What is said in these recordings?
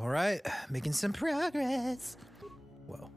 All right, making some progress. Whoa.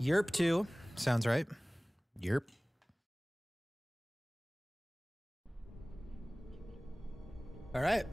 Yerp 2. Sounds right. Yerp. All right.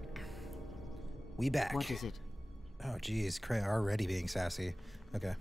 We back. What is it? Oh, geez. Kreia already being sassy. Okay.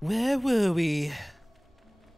Where were we?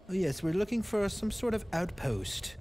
Oh, yes, we're looking for some sort of outpost.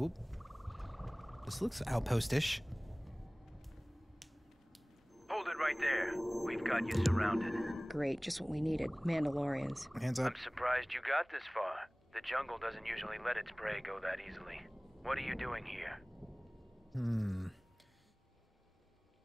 Oop. This looks outpostish. Hold it right there. We've got you surrounded. Great, just what we needed. Mandalorians. Hands up. I'm surprised you got this far. The jungle doesn't usually let its prey go that easily. What are you doing here? Hmm.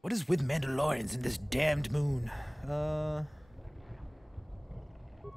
What is with Mandalorians in this damned moon? Uh.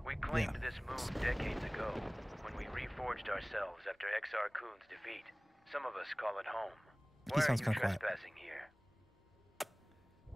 We claimed Yeah. this moon decades ago, when we reforged ourselves after Exar Kun's defeat. Some of us call it home. He Why are you kinda quiet. trespassing here?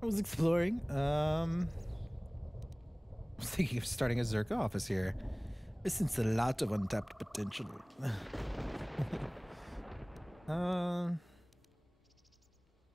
I was exploring. Um. I was thinking of starting a Czerka office here. I sense a lot of untapped potential. um.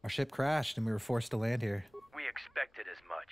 Our ship crashed and we were forced to land here. We expected as much.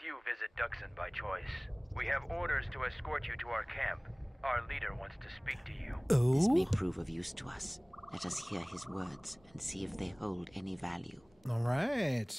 Few visit Dxun by choice. We have orders to escort you to our camp. Our leader wants to speak to you. Oh? This may Oh. prove of use to us. Let us hear his words and see if they hold any value. All right.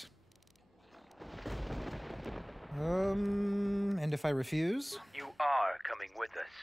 Um. And if I refuse? You are coming with us.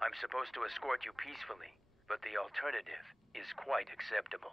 I'm supposed to escort you peacefully, but the alternative is quite acceptable.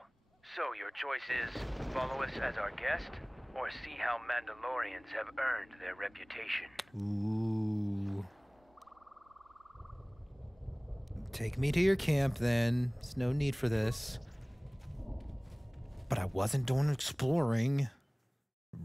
So your choice is follow us as our guest, or see how Mandalorians have earned their reputation. Ooh. Take me to your camp then. There's no need for this. But I wasn't doing exploring.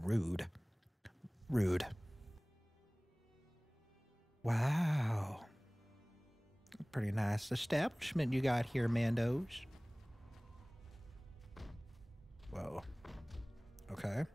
Rude. Rude. Wow. Pretty nice establishment you got here, Mandos. Whoa. Okay.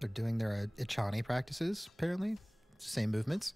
They're doing their uh, Echani practices, apparently. Same movements.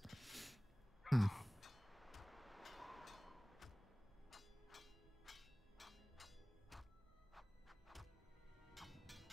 Hmm.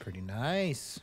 Pretty nice.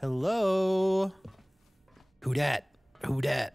Hello. Who dat? Who dat?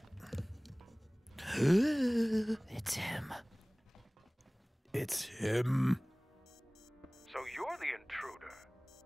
it's him. It's him. So you're the intruder.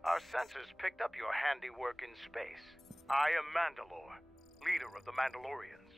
Our sensors picked up your handiwork in space. I am Mandalore, leader of the Mandalorians.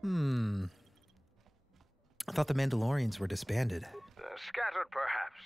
Hmm. I thought the Mandalorians were disbanded. Uh, scattered, perhaps,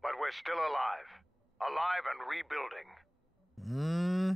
but we're still alive. Alive and rebuilding. Hmm.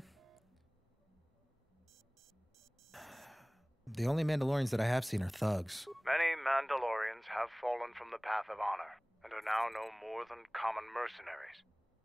The only Mandalorians that I have seen are thugs. Many Mandalorians have fallen from the path of honor and are now no more than common mercenaries.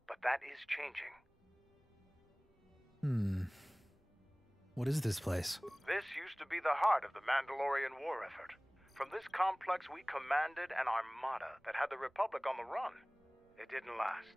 But that is changing. Hmm. What is this place? This used to be the heart of the Mandalorian war effort. From this complex, we commanded an armada that had the Republic on the run. It didn't last.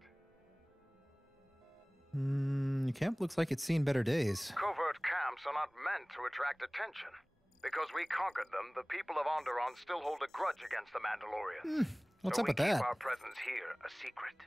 Your camp looks like it's seen better days. Covert camps are not meant to attract attention. Because we conquered them, the people of Onderon still hold a grudge against the Mandalorians. Hmm. What's so up with that? our presence here a secret.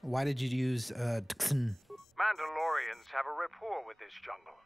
Why did you use uh Dxun? Mandalorians have a rapport with this jungle.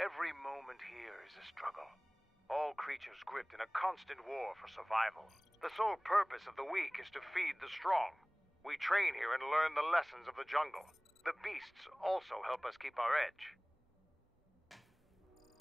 Every moment here is a struggle. All creatures gripped in a constant war for survival. The sole purpose of the weak is to feed the strong. We train here and learn the lessons of the jungle. The beasts also help us keep our edge.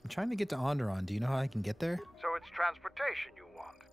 I'm trying to get to Onderon. Do you know how I can get there? So it's transportation you want.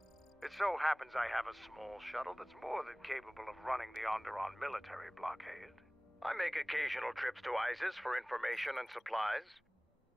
It so happens I have a small shuttle that's more than capable of running the Onderon military blockade. I make occasional trips to Iziz for information and supplies.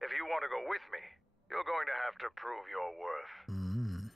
If you want to go with me, you're going to have to prove your worth. Hmm.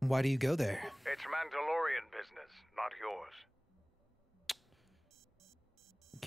Why do you go there? It's Mandalorian business, not yours.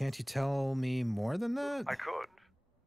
Can't you tell me more than that? I could,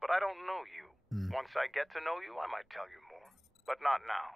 but I don't know you. Hmm. Once I get to know you, I might tell you more. But not now.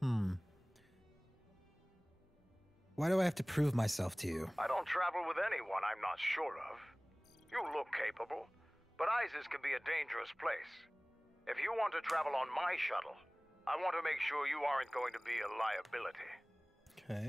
Hmm. Why do I have to prove myself to you? I don't travel with anyone I'm not sure of. You look capable. capable, but Iziz can be a dangerous place. If you want to travel on my shuttle, I want to make sure you aren't going to be a liability. Okay.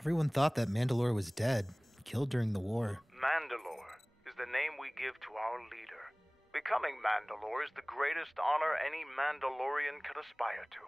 Everyone thought that Mandalore was dead, killed during the war. Mandalore is the name we give to our leader. Becoming Mandalore is the greatest honor any Mandalorian could aspire to.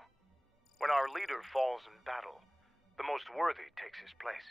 When our leader falls in battle, the most worthy takes his place.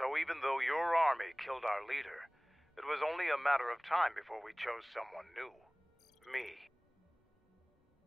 So even though your army killed our leader, it was only a matter of time before we chose someone new. Me.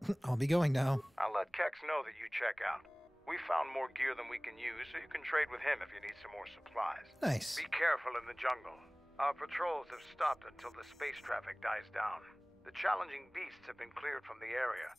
I'll be going now. I'll let Kex know that you check out. We found more gear than we can use, so you can trade with him if you need some more supplies. Nice. Be careful in the jungle. Our patrols have stopped until the space traffic dies down. The challenging beasts have been cleared from the area,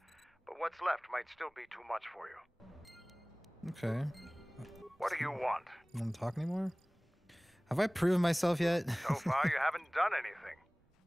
but what's left might still be too much for you. Okay. What do you want? Want to talk anymore? Have I proven myself yet? So far, you haven't done anything.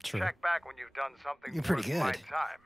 True. Check back when you've done something You're pretty worth my good. time.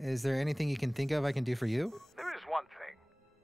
Is there anything you can think of I can do for you? There is one thing.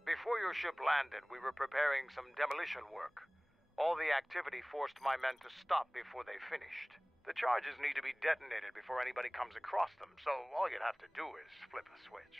Before your ship landed, we were preparing some demolition work. All the activity forced my men to stop before they finished. The charges need to be detonated before anybody comes across them, so all you'd have to do is flip a switch.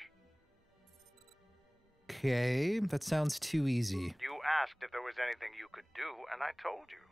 Okay, that sounds too easy. You asked if there was anything you could do, and I told you.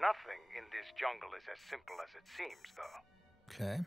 Nothing in this jungle is as simple as it seems, though. Okay.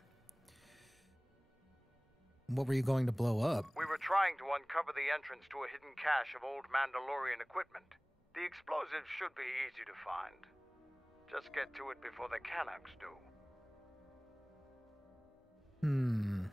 What were you going to blow up? We were trying to uncover the entrance to a hidden cache of old Mandalorian equipment. The explosives should be easy to find. Just get to it before the Cannoks do. Hmm.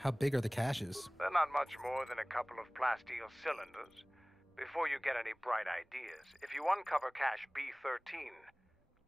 How big are the caches? They're not much more than a couple of plasteel cylinders. Before you get any bright ideas, if you uncover cache B13,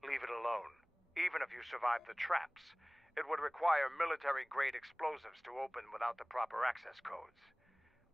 leave it alone. Even if you survive the traps, it would require military-grade explosives to open without the proper access codes.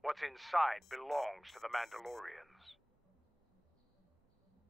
What's inside belongs to the Mandalorians.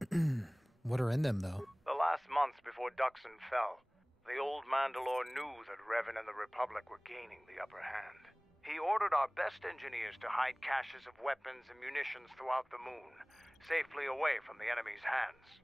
What are in them, though? The last months before Dxun fell, the old Mandalore knew that Revan and the Republic were gaining the upper hand. He ordered our best engineers to hide caches of weapons and munitions throughout the moon, safely away from the enemy's hands.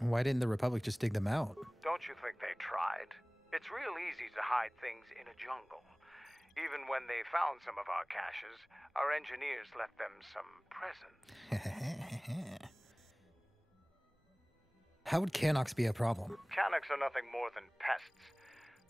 Why didn't the Republic just dig them out? Don't you think they tried? It's real easy to hide things in a jungle. Even when they found some of our caches, our engineers left them some presents. How would Cannoks be a problem? Cannoks are nothing more than pests,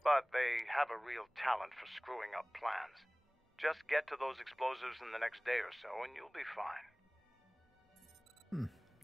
but they have a real talent for screwing up plans. Just get to those explosives in the next day or so, and you'll be fine.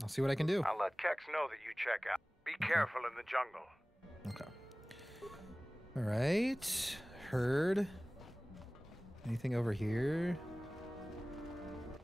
I'll see what I can do. I'll let Kex know that you check out. Be careful in the jungle. Okay. All right. Heard. Anything over here?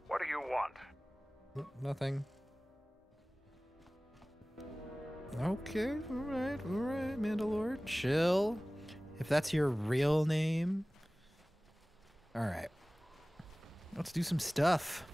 What do you want? Nothing. Okay, alright, alright, Mandalore. Chill. If that's your real name. Alright. Let's do some stuff.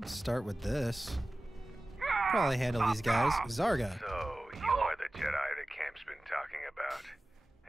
Let's start with this. Probably handle these guys. Zarga. So, you are the Jedi the camp's been talking about.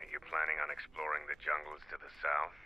Are you planning on exploring the jungles to the south?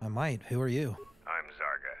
I might. Who are you? I'm Zarga.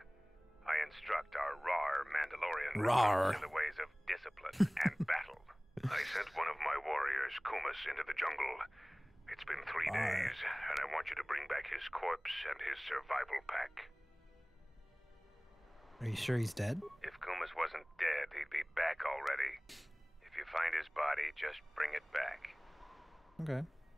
I instruct our Rar Mandalorian Rar. in the ways of discipline and battle. I sent one of my warriors, Kumas, into the jungle. It's been three Rar. days, and I want you to bring back his corpse and his survival pack. Are you sure he's dead? If Kumas wasn't dead, he'd be back already. If you find his body, just bring it back. Okay.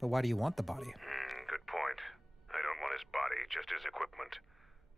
But why do you want the body? Hmm, good point. I don't want his body, just his equipment.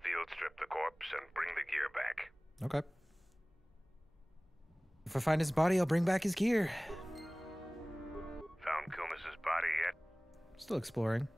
Field strip the corpse and bring the gear back. Okay. If I find his body, I'll bring back his gear. Found Kumas's body yet? Still exploring.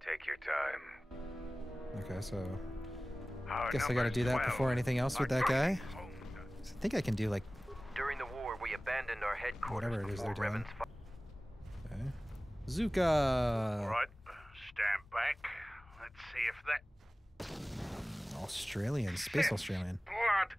Take your time. Okay, so Our guess I gotta do that before anything else with that guy. I think I can do like During the war, we abandoned our headquarters Whatever it is before they're doing. Okay. Zuka. All right, stand back. Let's see if that Australian, space Australian. blood.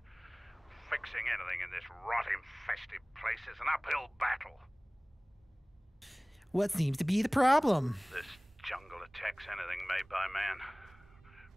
Fixing anything in this rot-infested place is an uphill battle. What seems to be the problem? This jungle attacks anything made by man.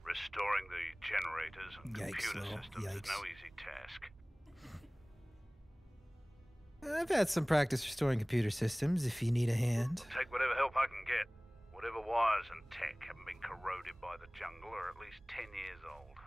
Restoring the generators and Yikes, computer Will. systems is no easy task. I've had some practice restoring computer systems if you need a hand. Take whatever help I can get. Whatever wires and tech haven't been corroded by the jungle are at least 10 years old.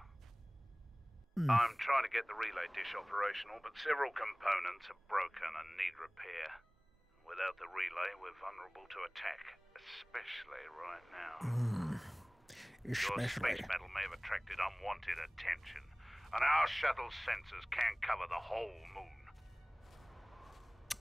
Hmm. I'm trying to get the relay dish operational, but several components are broken and need repair. Without the relay, we're vulnerable to attack, especially right now. Hmm. Your Especially. space metal may have attracted unwanted attention, and our shuttle's sensors can't cover the whole moon.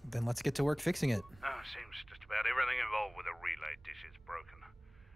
Then let's get to work fixing it. Oh, seems just about everything involved with a relay dish is broken.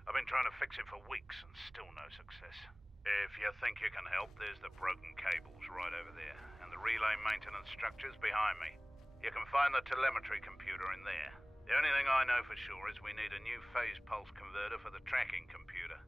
I've been trying to fix it for weeks and still no success. If you think you can help, there's the broken cables right over there, and the relay maintenance structures behind me. You can find the telemetry computer in there. The only thing I know for sure is we need a new phase pulse converter for the tracking computer.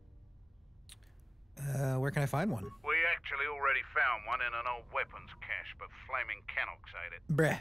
Uh, where can I find one? We actually already found one in an old weapons cache, but Flaming Cannoks ate it. Bruh.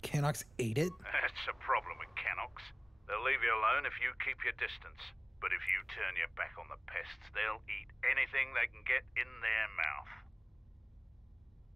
Cannoks ate it? That's a problem with Cannoks. They'll leave you alone if you keep your distance. But if you turn your back on the pests, they'll eat anything they can get in their mouth.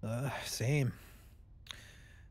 Uh, same.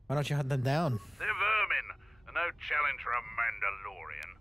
Why don't you hunt them down? They're vermin, and no challenge for a Mandalorian.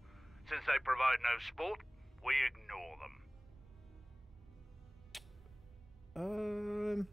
Since they provide no sport, we ignore them. Um.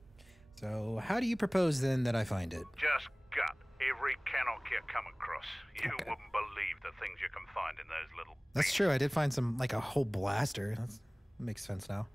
So, how do you propose then that I find it? Just gut every Cannoks you come across. You Okay. wouldn't believe the things you can find in those little... That's true. I did find some, like a whole blaster. That's, makes sense now.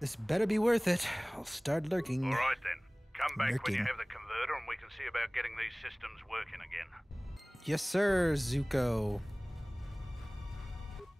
This better be worth it. I'll start lurking. All right then. Come back when you have the converter and we can see about getting these systems working again. Yes, sir, Zuko.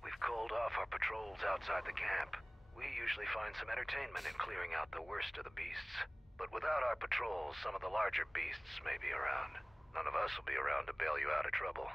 We've called off our patrols outside the camp. We usually find some entertainment in clearing out the worst of the beasts. But without our patrols, some of the larger beasts may be around. None of us will be around to bail you out of trouble.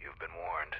You've been warned.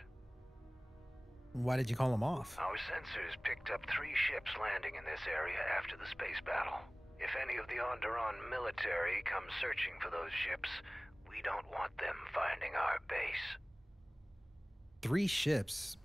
Why did you call them off? Our sensors picked up three ships landing in this area after the space battle. If any of the Onderon military come searching for those ships, we don't want them finding our base. Three ships.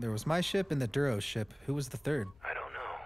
There was my ship and the Duro ship. Who was the third? I don't know.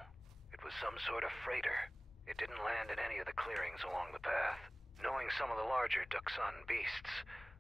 It was some sort of freighter. It didn't land in any of the clearings along the path. Knowing some of the larger Dxun beasts,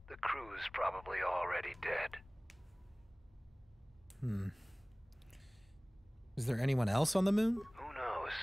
the crew's probably already dead. Hmm. Is there anyone else on the moon? Who knows?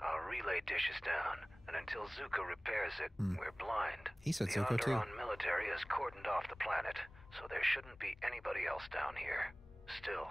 Our relay dish is down, and until Zuka repairs it, Hmm. we're blind. He said the Zuko too. Onderon military has cordoned off the planet, so there shouldn't be anybody else down here. Still,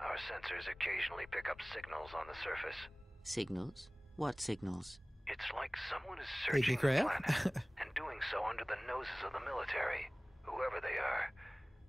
our sensors occasionally pick up signals on the surface. Signals? What signals? It's like someone is searching the planet and doing so under the noses of the military. Whoever they are,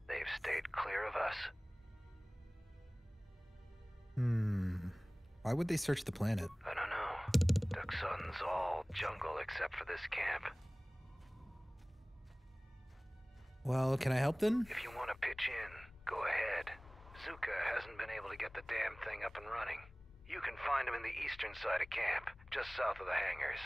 they've stayed clear of us. Hmm. Why would they search the planet? I don't know. Dxun's all jungle except for this camp. Well, can I help then? If you want to pitch in, go ahead. Zuka hasn't been able to get the damn thing up and running. You can find him in the eastern side of camp, just south of the hangars.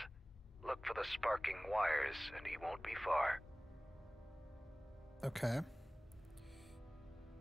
Look for the sparking wires, and he won't be far. Okay.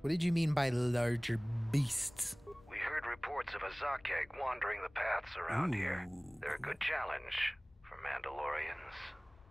What did you mean by larger beasts? We heard reports of a Zakkeg wandering the paths around here. They're a good challenge for Mandalorians.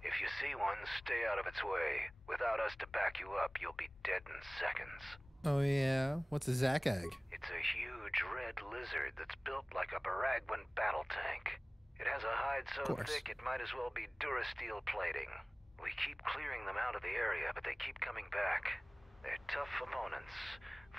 If you see one, stay out of its way. Without us to back you up, you'll be dead in seconds. Oh yeah. What's a Zakkeg? It's a huge red lizard that's built like a Baragwin battle tank. It has a hide so thick it might as well be Durasteel plating. We keep clearing them out of the area, but they keep coming back. They're tough opponents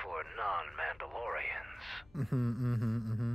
for non-Mandalorians. Mm-hmm. Mm-hmm. Mm-hmm.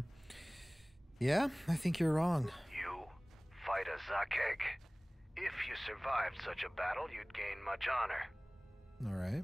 Yeah, I think you're wrong. You fight a Zakkeg. If you survived such a battle, you'd gain much honor. All right.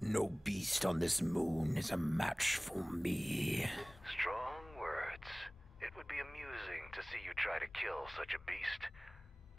No beast on this moon is a match for me. Strong words. It would be amusing to see you try to kill such a beast.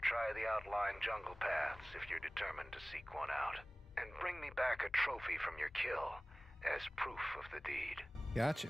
Try the outlying jungle paths if you're determined to seek one out. And bring me back a trophy from your kill as proof of the deed. Gotcha.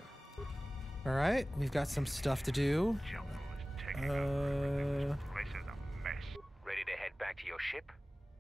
All right, we've got some stuff to do. Jungle is taking over. Uh, place is a mess. Ready to head back to your ship?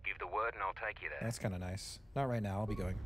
Give the word and I'll take you there. that's kind of nice. Not right now. I'll be going.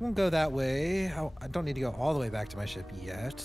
Won't go that way. I don't need to go all the way back to my ship yet.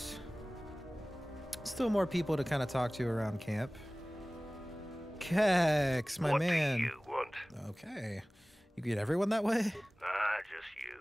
Still more people to kind of talk to around camp. Kex, my what man. do you want? Okay. You get everyone that way? Ah, just you.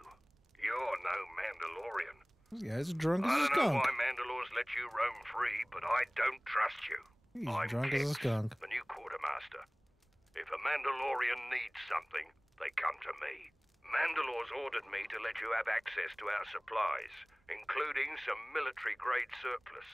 You're no Mandalorian. This guy's drunk as a skunk. I don't know why Mandalores let you roam free, but I don't trust you. He's I'm drunk as a Kex, skunk. the new quartermaster. If a Mandalorian needs something, they come to me. Mandalore's ordered me to let you have access to our supplies, including some military-grade surplus.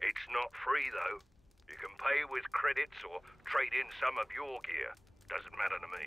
It's not free, though. You can pay with credits or trade in some of your gear. Doesn't matter to me.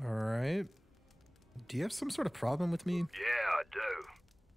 All right. Do you have some sort of problem with me? Yeah, I do.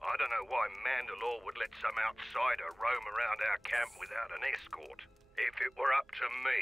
I don't know why Mandalore would let some outsider roam around our camp without an escort. If it were up to me,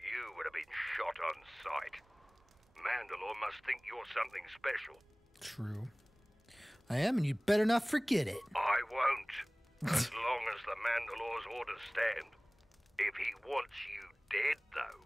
you would have been shot on sight. Mandalore must think you're something special. True. I am, and you'd better not forget it. I won't. As long as the Mandalore's orders stand. If he wants you dead, though,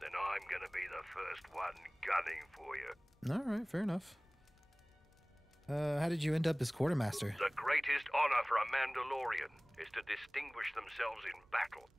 then I'm gonna be the first one gunning for you. All right, fair enough. Uh, how did you end up as quartermaster? The greatest honor for a Mandalorian is to distinguish themselves in battle.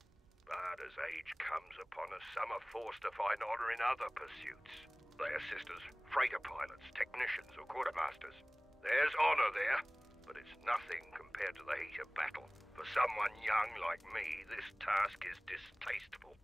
But as age comes upon us, some are forced to find honor in other pursuits. They assist as freighter pilots, technicians, or quartermasters. There's honor there, but it's nothing compared to the heat of battle. For someone young like me, this task is distasteful.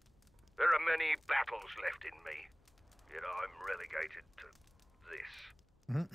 There are many battles left in me, yet I'm relegated to this. hmm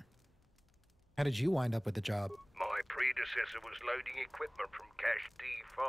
How did you wind up with the job? My predecessor was loading equipment from Cache D5.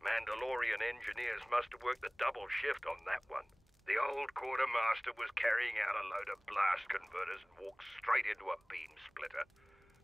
Mandalorian engineers must have worked the double shift on that one. The old quartermaster was carrying out a load of blast converters and walked straight into a beam splitter.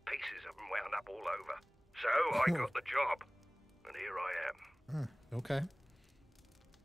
Pieces of them wound up all over. So I got the job, and here I am. Hmm, okay.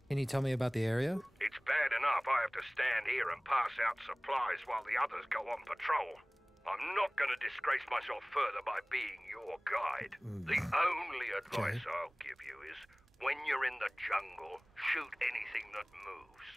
Can you tell me about the area? It's bad enough I have to stand here and pass out supplies while the others go on patrol. I'm not going to disgrace myself further by being your guide. The only advice I'll give you is when you're in the jungle, shoot anything that moves.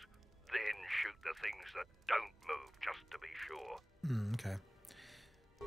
Then shoot the things that don't move, just to be sure. Hmm, okay.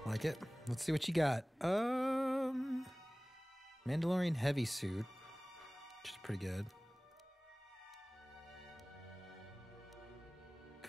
Like it. Let's see what you got. Um, Mandalorian heavy suit, which is pretty good.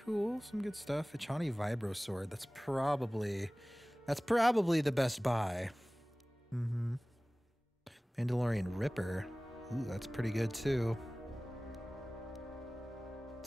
Cool, some good stuff. Echani Vibro Sword. That's probably, that's probably the best buy. Mm-hmm. Mandalorian Ripper. Ooh, that's pretty good too.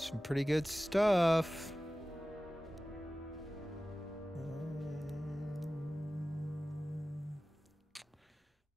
Some pretty good stuff.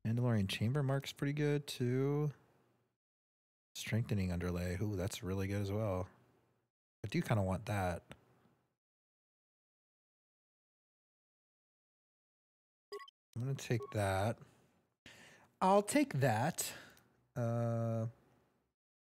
Mandalorian Chamber Mark's pretty good too. Strengthening underlay. Ooh, that's really good as well. I do kind of want that. I'm gonna take that. I'll take that. Uh,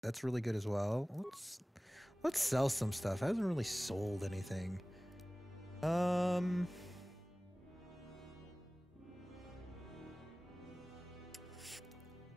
that's really good as well. Let's let's sell some stuff. I haven't really sold anything. Um.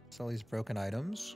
Sell these broken items.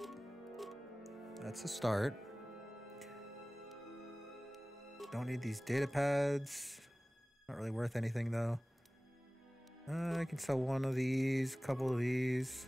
That's a start. Don't need these data pads. Not really worth anything though. Uh, I can sell one of these, a couple of these.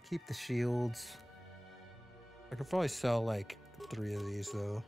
I'll keep the shields. I could probably sell like three of these though.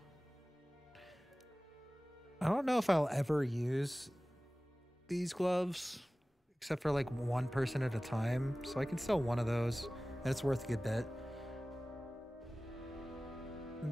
I don't know if I'll ever use these gloves except for like one person at a time. So I can sell one of those and it's worth a good bit.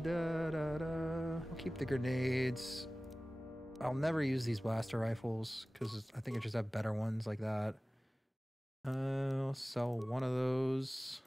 Da, da, da. I'll keep the grenades. I'll never use these blaster rifles because I think I just have better ones like that. Uh, I'll sell one of those.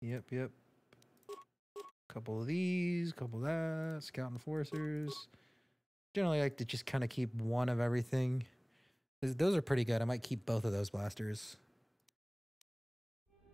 Yep, yep. Couple of these, couple of that. Scout enforcers. Generally, I like to just kind of keep one of everything. Those are pretty good. I might keep both of those blasters.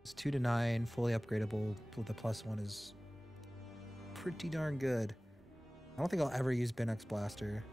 It's two to nine, fully upgradable. The plus one is pretty darn good. I don't think I'll ever use Binex Blaster.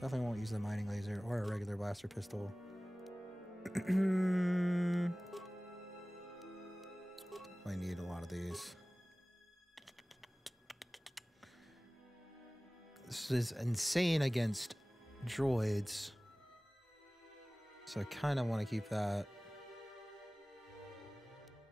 Definitely won't use the mining laser or a regular blaster pistol. I need a lot of these. This is insane against droids. So I kind of want to keep that.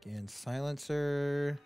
Again, silencer.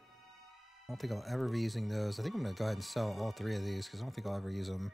I don't think I'll ever be using those. I think I'm going to go ahead and sell all three of these because I don't think I'll ever use them.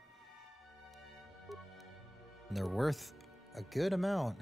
And they're worth a good amount.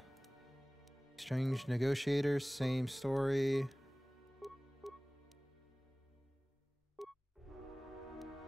Exchange negotiator, same story.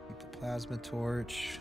Keep the plasma torch.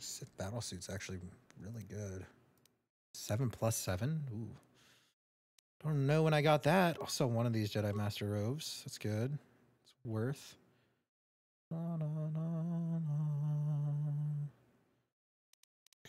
Sith battle suit's actually really good. Seven plus seven. Ooh. Don't know when I got that. Also, one of these Jedi Master robes. That's good. It's worth. Na, na, na.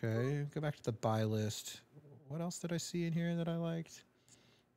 Okay, go back to the buy list. What else did I see in here that I liked?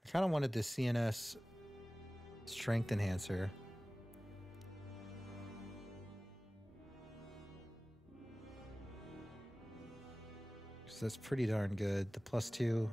I kind of wanted the CNS strength enhancer. 'Cause that's pretty darn good. The plus two.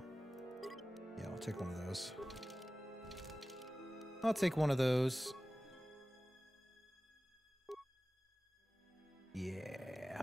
Yeah, I'll take one of those. I'll take one of those. Yeah.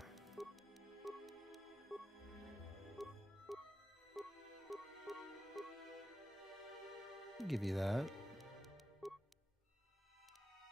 I'll give you that.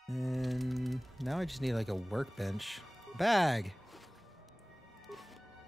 And now I just need like a workbench. Bag!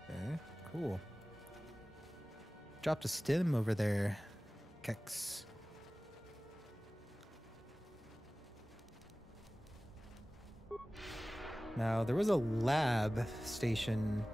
Okay, cool. Dropped a stem over there. Now, there was a lab station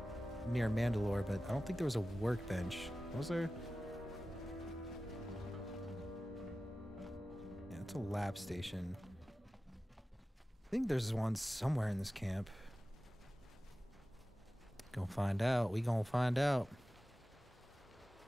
near Mandalore, but I don't think there was a workbench. Was there? Yeah, it's a lab station. I think there's one somewhere in this camp. Gonna find out. We gonna find out.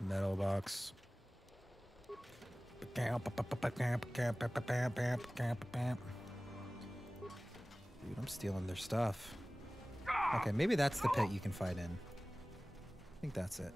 Metal box. Dude, I'm stealing their stuff. Okay, maybe that's the pit you can fight in. I think that's it.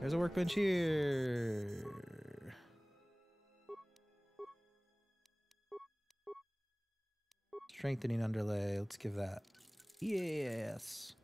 There's a workbench here. Strengthening underlay. Let's give that. Yes.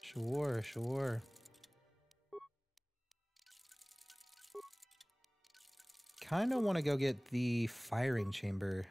Sure, sure. I kind of want to go get the firing chamber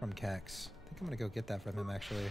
from Kex. I think I'm going to go get that from him, actually.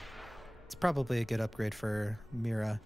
It's probably a good upgrade for Mira.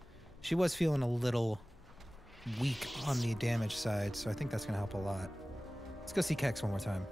She was feeling a little weak on the damage side, so I think that's going to help a lot. Let's go see Kex one more time.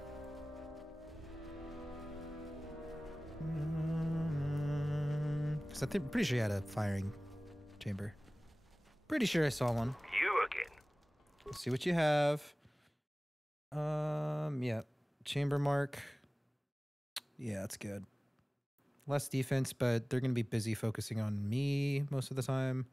Mm, because I'm pretty sure he had a firing chamber. Pretty sure I saw one. See what you have. Um, yeah. Chamber mark. Yeah, that's good. Less defense, but they're going to be busy focusing on me most of the time.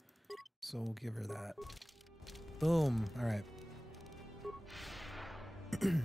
So we'll give her that. Boom. All right.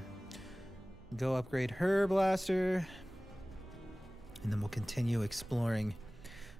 Go upgrade her blaster. And then we'll continue exploring,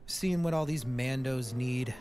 seeing what all these Mandos need.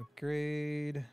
Upgrade.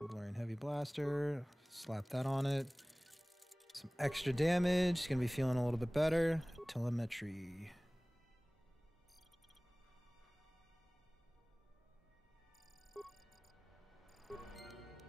Glorian Heavy Blaster. Slap that on it. Some extra damage. It's going to be feeling a little bit better. Telemetry.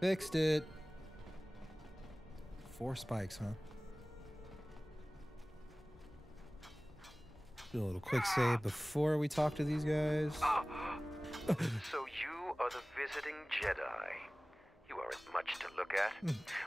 Fixed it. Four spikes, huh? Do a little quick save before we talk to these guys. So you are the visiting Jedi. You aren't much to look at.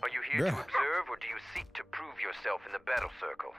Are you here to observe, or do you seek to prove yourself in the battle circle?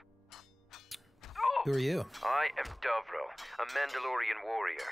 Who are you? I am Davrel, a Mandalorian warrior.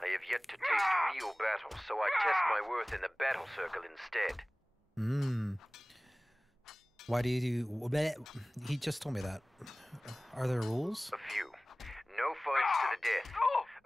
I have yet to taste real battle, so I test my worth in the battle circle instead. Hmm. Why do you do? He just told me that. Are there rules? A few. No fights to the death.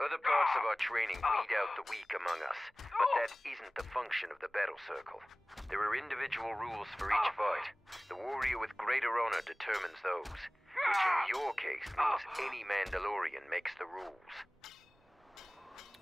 Other parts of our training weed out the weak among us, but that isn't the function of the battle circle. There are individual rules for each fight. The warrior with greater honor determines those, which in your case means any Mandalorian makes the rules.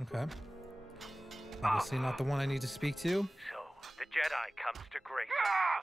Okay. Obviously not the one I need to speak to. So, the Jedi comes to grace.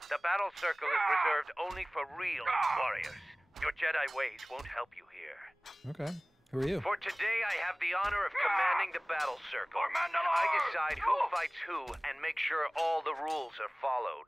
The battle circle is reserved only for real warriors. Your Jedi ways won't help you here. Okay. Who are you? For today, I have the honor of commanding the battle circle. I decide who fights who and make sure all the rules are followed.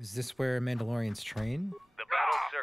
Is this where Mandalorians train?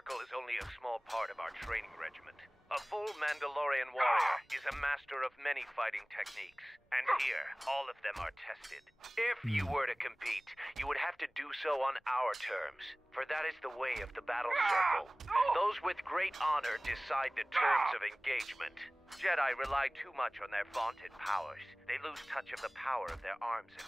Is only a small part of our training regiment. A full Mandalorian warrior is a master of many fighting techniques, and here, all of them are tested. If you hmm. were to compete, you would have to do so on our terms, for that is the way of the battle circle. Those with great honor decide the terms of engagement. Jedi rely too much on their vaunted powers. They lose touch of the power of their arms and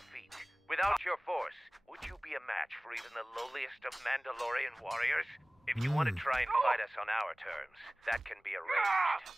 feet. Without your force, would you be a match for even the lowliest of Mandalorian warriors? If you want to hmm. try and fight us on our terms, that can be arranged.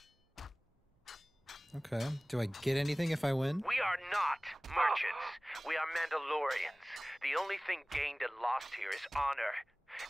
Okay. Do I get anything if I win? We are not merchants. We are Mandalorians. The only thing gained and lost here is honor,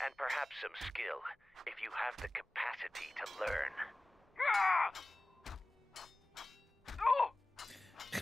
and perhaps some skill, if you have the capacity to learn.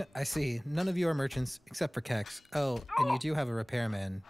I see. None of you are merchants except for Kex. Oh, and you do have a repairman.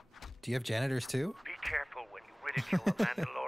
Do you have janitors too? Be careful when you ridicule a Mandalorian.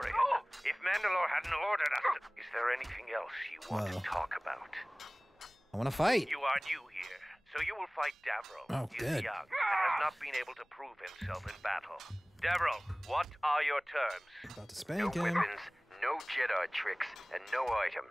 If Mandalore hadn't ordered us, to... is there anything else you want Well. to talk about? I want to fight. You are new here, so you will fight Davrel. Oh, he good. is young and has not been able to prove himself in battle. Davrel, what are your terms? About to No him. weapons, no Jedi tricks, and no items.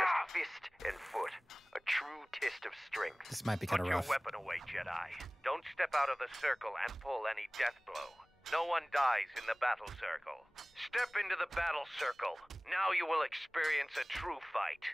Just fist and foot. A true test of strength. This might be Put kind of your rough. weapon away, Jedi. Don't step out of the circle and pull any death blow. No one dies in the battle circle. Step into the battle circle. Now you will experience a true fight.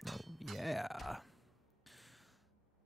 Yeah.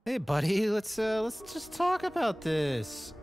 Hey, buddy. Let's uh, let's just talk about this.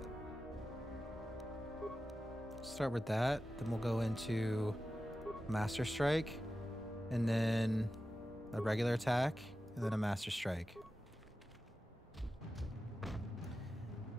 Start with that. Then we'll go into Master Strike, and then a regular attack, and then a Master Strike.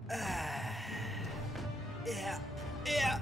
yeah. Yeah.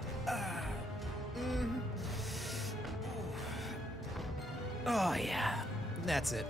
mm. Oh yeah. That's it.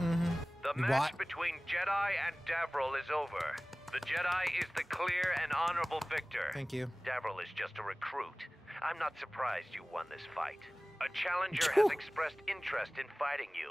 Mm-hmm. The What? match between Jedi and Davrel is over. The Jedi is the clear and honorable victor. Thank you. Davrel is just a recruit. I'm not surprised you won this fight. A challenger has expressed interest in fighting you.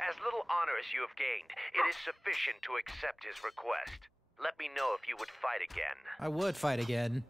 As little honor as you have gained, it is sufficient to accept his request. Let me know if you would fight again. I would fight again.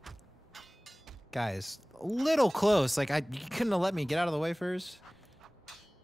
Guys, a little close. Like I you couldn't have let me get out of the way first.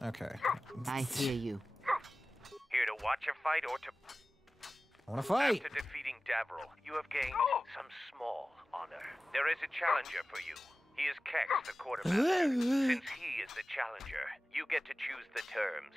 Okay. I hear you. Here to watch a fight or to I wanna fight. After defeating Davrel, you have gained some small honor. There is a challenger for you. He is Kex, the quartermaster. Since he is the challenger, you get to choose the terms.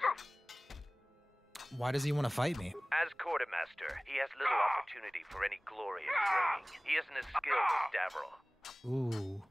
Why does he want to fight me? As quartermaster, he has little opportunity for any glory in training. He isn't as skilled as Davrel. Ooh.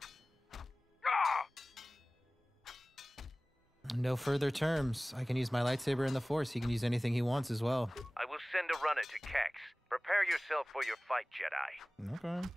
No further terms. I can use my lightsaber in the force. He can use anything he wants as well. I will send a runner to Kex. Prepare yourself for your fight, Jedi. Okay.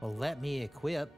Well, let me equip.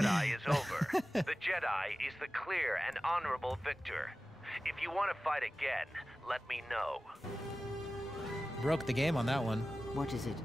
Jedi is over. the Jedi is the clear and honorable victor. If you want to fight again, let me know. Broke the game on that one. What is it?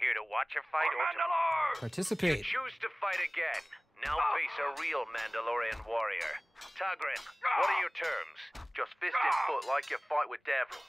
Here to watch a fight or to Participate. choose to fight again. Now face a real Mandalorian warrior. Tagrin, what are your terms? Just fist and foot like you fight with Davrel.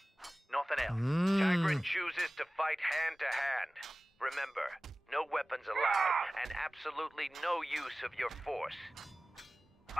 Nothing else. Mm. Tagrin chooses to fight hand to hand. Remember, no weapons allowed, and absolutely no use of your force.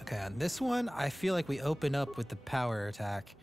Okay, on this one, I feel like we open up with the power attack.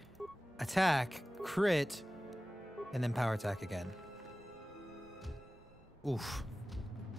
attack, crit, and then power attack again. Oof.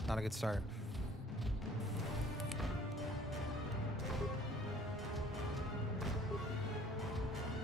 Not a good start.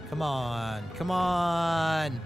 Come on. Come on.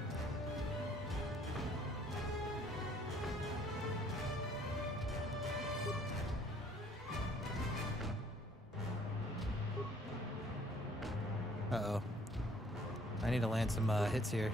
To land some uh, hits here.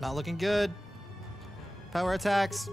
Not looking good. Power attacks.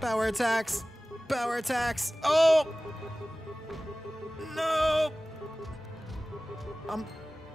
Power attacks. Power attacks. Oh! No! Um,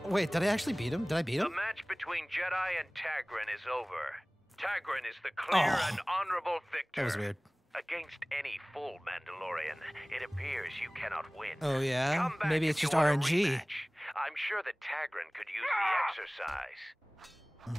wait, did I actually beat him? Did I beat him? The match between Jedi and Tagrin is over. Tagrin is the clear Oh. and honorable victor. That was weird. Against any full Mandalorian, it appears you cannot win. Oh, yeah? Maybe it's just you want a RNG. I'm sure that Tagrin could use the ah! exercise.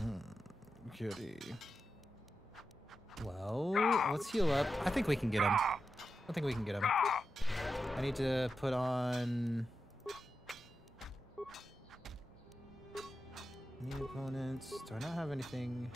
Hmm, goody. Well, let's heal up. I think we can get him. I think we can get him. I need to put on... New opponents. Do I not have anything?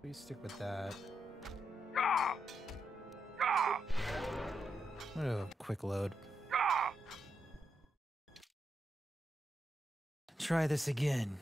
Please stick with that. I'm gonna do a quick load. Try this again.